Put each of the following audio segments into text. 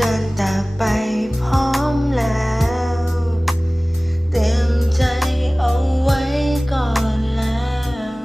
เดินจากไปพร้อมแล้ว เตรียมใจเอาไว้ก่อนแล้ว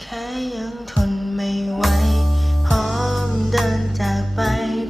แค่ยังทนไม่ไหวพร้อมเดินจากไป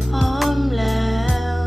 พร้อมแล้ว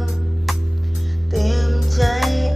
เตรียมใจ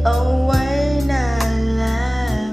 เอาไว้นานแล้ว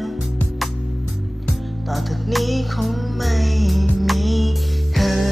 ต่อจากนี้คงไม่มีเธอ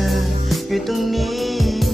อยู่ตรงนี้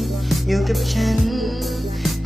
กับฉัน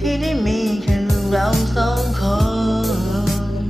ที่ได้มีแค่เราสองคน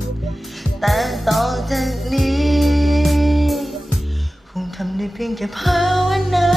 แต่ต่อจากนี้ คงทำได้เพียงแค่ภาวนา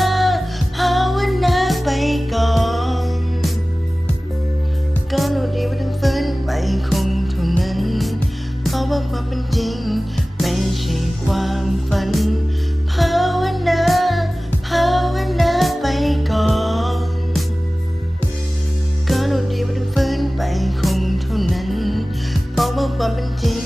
ว่าความเป็นจริง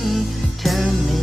เธอไม่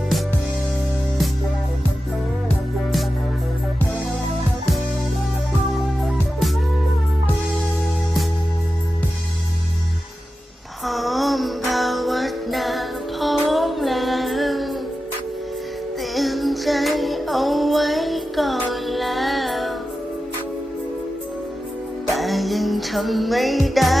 ทำไม่ได้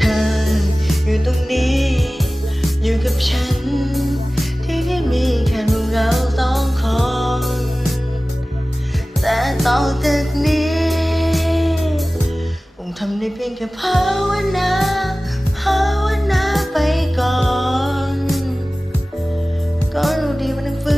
เธออยู่ตรงนี้ อยู่กับฉัน ที่ได้มีแค่เราสองคน แต่ต่อจากนี้คงทำได้เพียงแค่ภาวนาภาวนาไปก่อน ก็รู้ดีว่าต้องฝืน